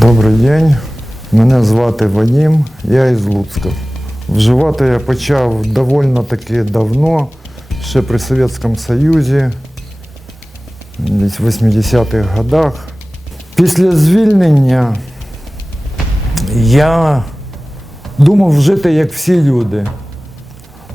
Добрий день. Мене звати Вадим, я із Луцька. Вживати я почав доволі таки давно, ще при Совєтському Союзі, десь в 80-х годах. Після звільнення я думав жити як всі люди.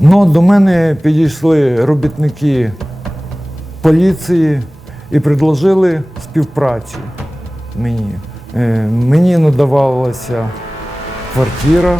Но до мене підійшли робітники поліції і предложили співпрацю мені. Е, Мені надавалася квартира,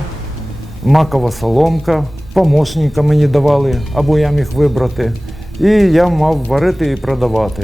макова соломка, помощника мені давали, або я міг вибрати. І я мав варити і продавати.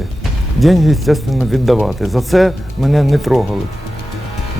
Деньги, звісно, віддавати. За це мене не трогали.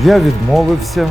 Я відмовився.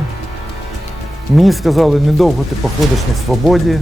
Мені сказали, недовго ти походиш на свободі.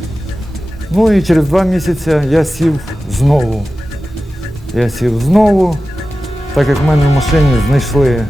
Ну і через два місяці я сів знову. Я сів знову, так як в мене в машині знайшли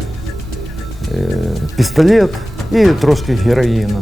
пістолет і трошки героїна.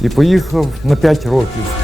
І поїхав на 5 років.